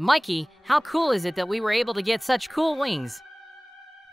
Mikey, how cool is it that we were able to get such cool wings?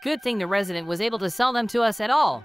Good thing the resident was able to sell them to us at all.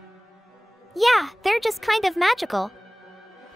Yeah, they're just kind of magical.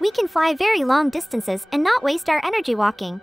We can fly very long distances and not waste our energy walking.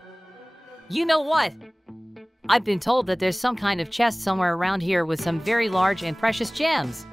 You know what? I've been told that there's some kind of chest somewhere around here with some very large and precious gems.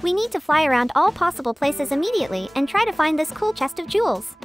We need to fly around all possible places immediately and try to find this cool chest of jewels.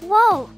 Whoa!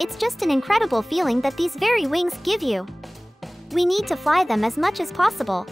It's just an incredible feeling that these very wings give you. We need to fly them as much as possible.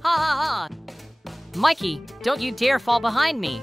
Ha ha ha! Mikey, don't you dare fall behind me.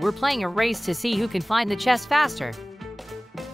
We're playing a race to see who can find the chest faster.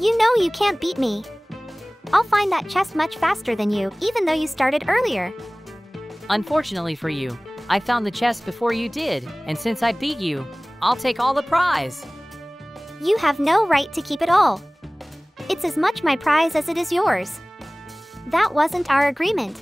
You know you can't beat me. I'll find that chest much faster than you, even though you started earlier. Unfortunately for you, I found the chest before you did, and since I beat you, I'll take all the prize. You have no right to keep it all. It's as much my prize as it is yours. That wasn't our agreement.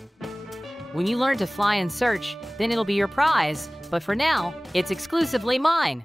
When you learn to fly and search, then it'll be your prize, but for now, it's exclusively mine.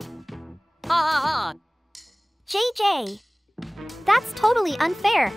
Ha ha ha! JJ! That's totally unfair.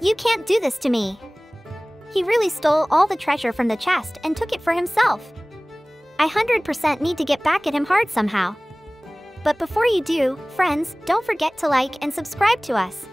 You can't do this to me. He really stole all the treasure from the chest and took it for himself. I 100% need to get back at him hard somehow. But before you do, friends, don't forget to like and subscribe to us.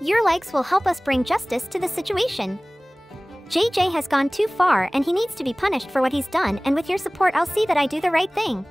Your likes will help us bring justice to the situation. JJ has gone too far and he needs to be punished for what he's done and with your support I'll see that I do the right thing.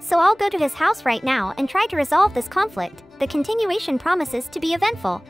So I'll go to his house right now and try to resolve this conflict. The continuation promises to be eventful.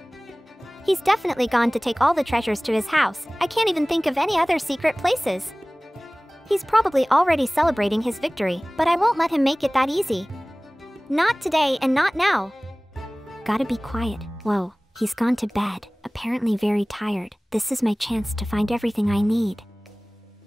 He's definitely gone to take all the treasures to his house. I can't even think of any other secret places. He's probably already celebrating his victory, but I won't let him make it that easy. Not today and not now. Gotta be quiet. Whoa, he's gone to bed, apparently very tired. This is my chance to find everything I need.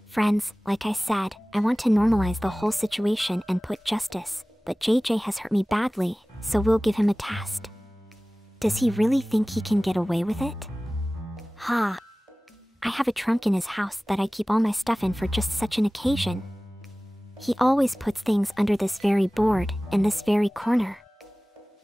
Friends, like I said, I want to normalize the whole situation and put justice, but JJ has hurt me badly, so we'll give him a test. Does he really think he can get away with it? Ha. I have a trunk in his house that I keep all my stuff in for just such an occasion. He always puts things under this very board, in this very corner.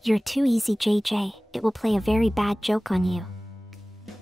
You're too easy, JJ. It will play a very bad joke on you.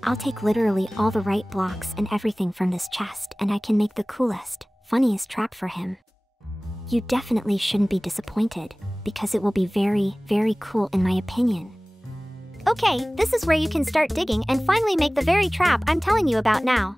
I'll take literally all the right blocks and everything from this chest and I can make the coolest, funniest trap for him. You definitely shouldn't be disappointed, because it will be very, very cool in my opinion. Okay, this is where you can start digging and finally make the very trap I'm telling you about now.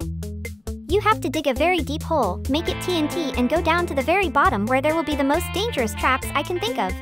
You have to dig a very deep hole, make it TNT and go down to the very bottom where there will be the most dangerous traps I can think of.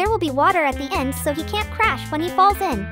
There will be water at the end so he can't crash when he falls in.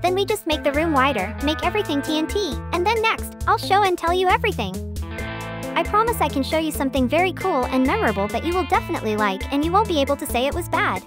Then we just make the room wider, make everything TNT, and then next, I'll show and tell you everything. I promise I can show you something very cool and memorable that you will definitely like and you won't be able to say it was bad.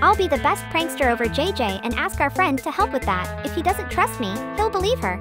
I'll be the best prankster over JJ and ask our friend to help with that. If he doesn't trust me, he'll believe her.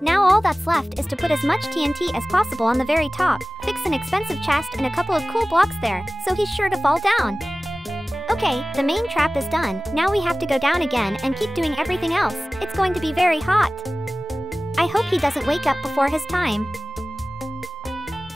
Now all that's left is to put as much TNT as possible on the very top, fix an expensive chest and a couple of cool blocks there, so he's sure to fall down. Okay, the main trap is done, now we have to go down again and keep doing everything else. It's going to be very hot. I hope he doesn't wake up before his time.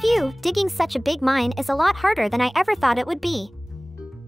Phew, digging such a big mine is a lot harder than I ever thought it would be.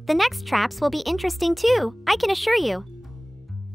The next traps will be interesting too, I can assure you.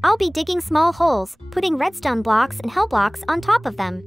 I'll be digging small holes, putting redstone blocks and hell blocks on top of them.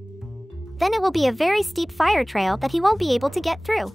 Then it will be a very steep fire trail that he won't be able to get through.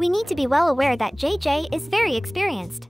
We need to be well aware that JJ is very experienced.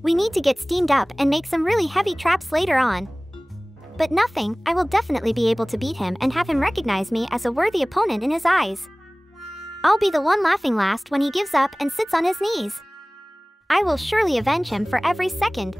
We need to get steamed up and make some really heavy traps later on. But nothing, I will definitely be able to beat him and have him recognize me as a worthy opponent in his eyes. I'll be the one laughing last when he gives up and sits on his knees. I will surely avenge him for every second.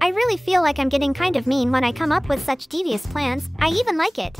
I really feel like I'm getting kind of mean when I come up with such devious plans, I even like it.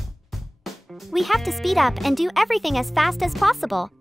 We have to speed up and do everything as fast as possible.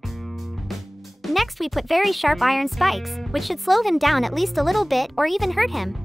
Next we put very sharp iron spikes, which should slow him down at least a little bit or even hurt him.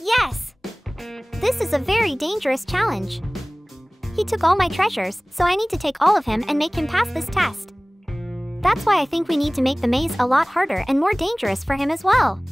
Yes! This is a very dangerous challenge. He took all my treasures, so I need to take all of him and make him pass this test. That's why I think we need to make the maze a lot harder and more dangerous for him as well.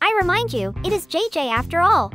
I remind you, it is JJ after all.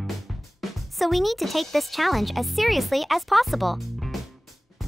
So we need to take this challenge as seriously as possible.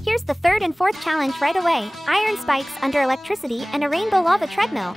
Here's the third and fourth challenge right away, iron spikes under electricity and a rainbow lava treadmill.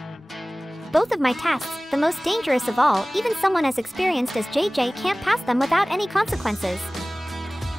both of my tasks, the most dangerous of all, even someone as experienced as JJ can't pass them without any consequences.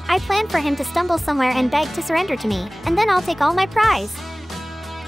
I plan for him to stumble somewhere and beg to surrender to me, and then I'll take all my prize.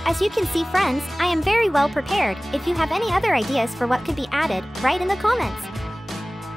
As you can see friends, I am very well prepared. If you have any other ideas for what could be added, write in the comments.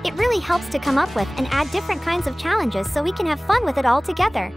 It really helps to come up with and add different kinds of challenges so we can have fun with it all together.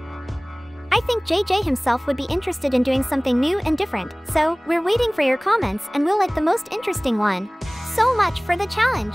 I think JJ himself would be interested in doing something new and different, so we're waiting for your comments and we'll like the most interesting one. So much for the challenge!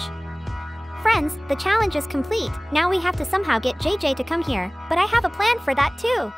Friends, the challenge is complete. Now we have to somehow get JJ to come here, but I have a plan for that too.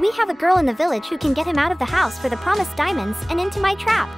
We have a girl in the village who can get him out of the house for the promised diamonds and into my trap.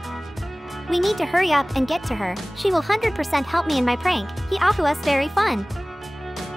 We need to hurry up and get to her. She will 100% help me in my prank. He offer us very fun.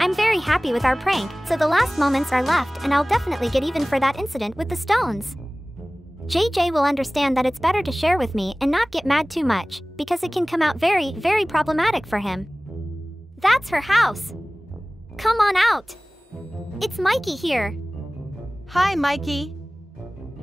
I'm very happy with our prank, so the last moments are left and I'll definitely get even for that incident with the stones. JJ will understand that it's better to share with me and not get mad too much, because it can come out very, very problematic for him. That's her house. Come on out. It's Mikey here. Hi, Mikey.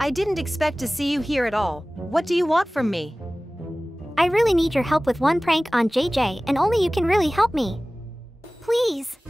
I didn't expect to see you here at all. What do you want from me? I really need your help with one prank on JJ, and only you can really help me. Please.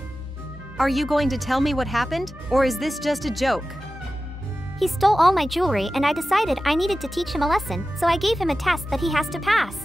Are you going to tell me what happened, or is this just a joke? He stole all my jewelry, and I decided I needed to teach him a lesson, so I gave him a test that he has to pass.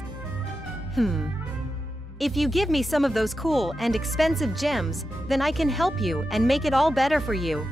Hmm. If you give me some of those cool and expensive gems, then I can help you and make it all better for you.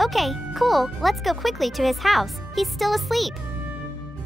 Okay, cool, let's go quickly to his house. He's still asleep.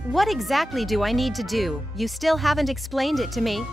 What exactly do I need to do? You still haven't explained it to me.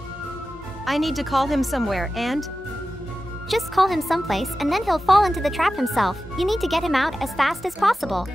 I need to call him somewhere and... Just call him someplace and then he'll fall into the trap himself. You need to get him out as fast as possible.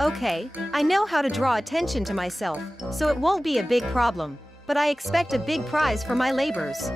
Okay, I know how to draw attention to myself, so it won't be a big problem. But I expect a big prize for my labors.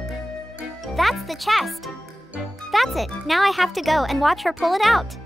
That's the chest. That's it, now I have to go and watch her pull it out.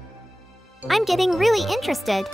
I'm getting really interested.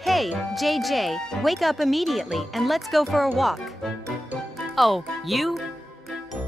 Hey, JJ, wake up immediately and let's go for a walk. Oh, you?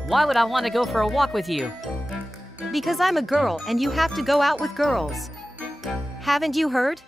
Why would I want to go for a walk with you? Because I'm a girl and you have to go out with girls. Haven't you heard?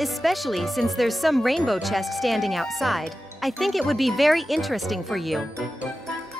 Especially since there's some rainbow chest standing outside, I think it would be very interesting for you.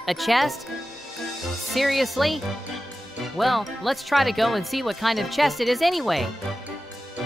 A chest? Seriously? Well, let's try to go and see what kind of chest it is anyway.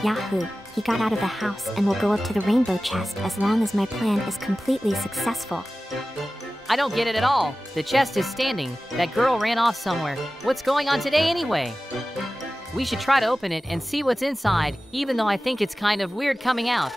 Yahoo! He got out of the house and will go up to the rainbow chest as long as my plan is completely successful. I don't get it at all. The chest is standing. That girl ran off somewhere. What's going on today anyway? We should try to open it and see what's inside, even though I think it's kind of weird coming out.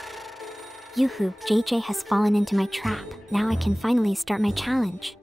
Yoo-hoo, JJ has fallen into my trap. Now I can finally start my challenge.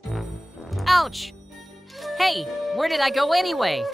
Ouch! Hey, where did I go anyway?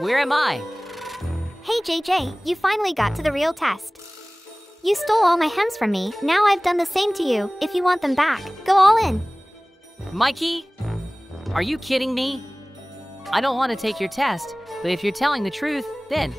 Where am I? Hey JJ, you finally got to the real test. You stole all my hems from me, now I've done the same to you. If you want them back, go all in. Mikey? Are you kidding me? I don't want to take your test, but if you're telling the truth, then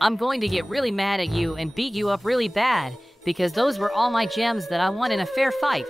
I'm going to get really mad at you and beat you up really bad because those were all my gems that I won in a fair fight.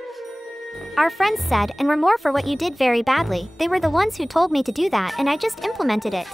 Our friends said and were more for what you did very badly. They were the ones who told me to do that and I just implemented it.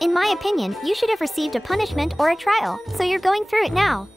In my opinion, you should have received a punishment or a trial, so you're going through it now.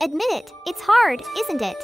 Admit it, it's hard, isn't it?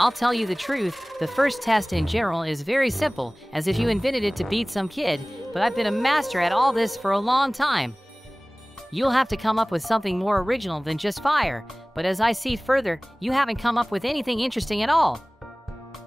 I'll tell you the truth, the first test in general is very simple, as if you invented it to beat some kid, but I've been a master at all this for a long time. You'll have to come up with something more original than just fire, but as I see further, you haven't come up with anything interesting at all.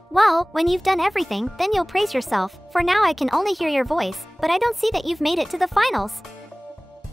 Well, when you've done everything, then you'll praise yourself. For now I can only hear your voice, but I don't see that you've made it to the finals.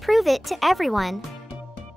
Prove it to everyone.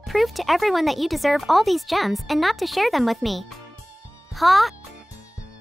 Prove to everyone that you deserve all these gems and not to share them with me. Huh?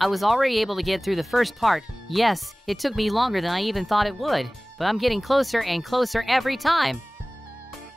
I was already able to get through the first part. Yes, it took me longer than I even thought it would, but I'm getting closer and closer every time.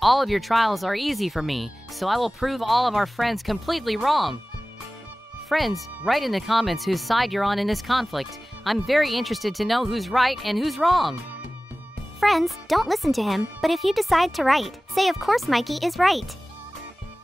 All of your trials are easy for me, so I will prove all of our friends completely wrong. Friends, write in the comments whose side you're on in this conflict. I'm very interested to know who's right and who's wrong. Friends, don't listen to him, but if you decide to write, say of course Mikey is right.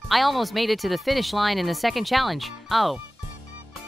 I almost made it to the finish line in the second challenge. Oh,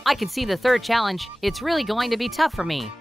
I can see the third challenge. It's really going to be tough for me.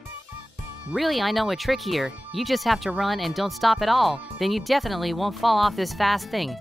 Really, I know a trick here. You just have to run and don't stop at all. Then you definitely won't fall off this fast thing.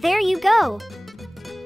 There you go.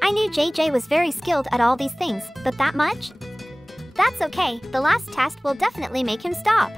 I knew JJ was very skilled at all these things, but that much? That's okay, the last test will definitely make him stop.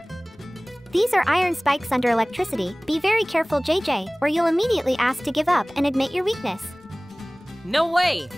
These are iron spikes under electricity. Be very careful, JJ, or you'll immediately ask to give up and admit your weakness. No way!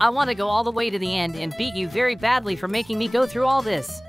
I want to go all the way to the end and beat you very badly for making me go through all this.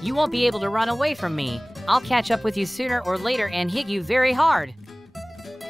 You won't be able to run away from me. I'll catch up with you sooner or later and hit you very hard.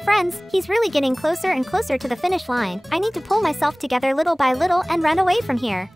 Friends, he's really getting closer and closer to the finish line. I need to pull myself together little by little and run away from here.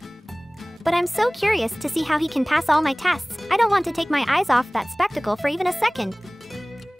But I'm so curious to see how he can pass all my tests. I don't want to take my eyes off that spectacle for even a second.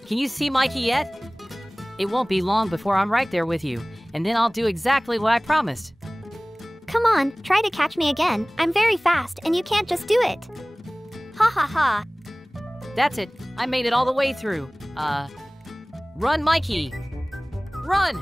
Can you see Mikey yet? It won't be long before I'm right there with you, and then I'll do exactly what I promised. Come on, try to catch me again. I'm very fast and you can't just do it. Ha ha ha. That's it. I made it all the way through. Uh, run, Mikey! Run!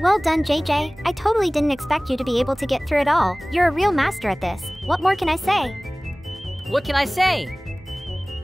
Well done, JJ. I totally didn't expect you to be able to get through it all. You're a real master at this. What more can I say? What can I say?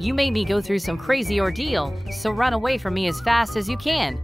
You made me go through some crazy ordeal, so run away from me as fast as you can.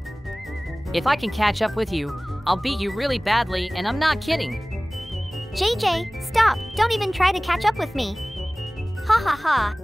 If I can catch up with you, I'll beat you really badly, and I'm not kidding. JJ, stop! Don't even try to catch up with me. Ha ha ha.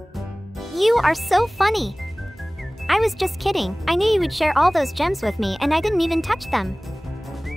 You are so funny. I was just kidding. I knew you would share all those gems with me, and I didn't even touch them.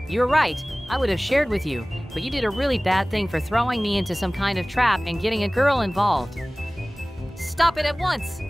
You're right. I would have shared with you, but you did a really bad thing for throwing me into some kind of trap and getting a girl involved. Stop it at once!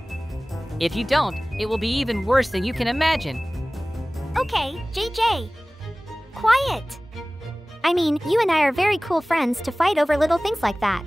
If you don't, it will be even worse than you can imagine. Okay, JJ. Quiet. I mean, you and I are very cool friends to fight over little things like that.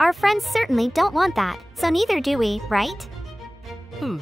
Our friends certainly don't want that, so neither do we, right? Hmm.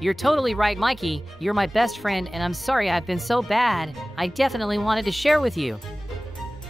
You're totally right, Mikey. You're my best friend, and I'm sorry I've been so bad. I definitely wanted to share with you.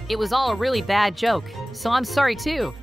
It was all a really bad joke, so I'm sorry too.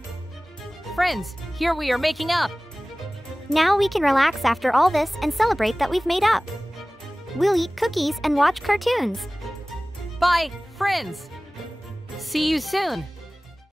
Friends, here we are making up. Now we can relax after all this and celebrate that we've made up. We'll eat cookies and watch cartoons. Bye, friends. See you soon.